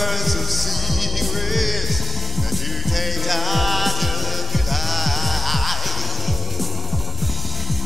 whispers of secrets that you can't hide look at.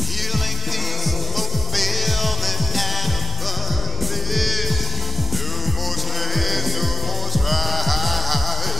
Healing things fulfillment and abundance. No more stress, no more strife.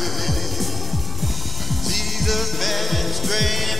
Jesus, man, strength.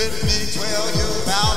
Let me tell you about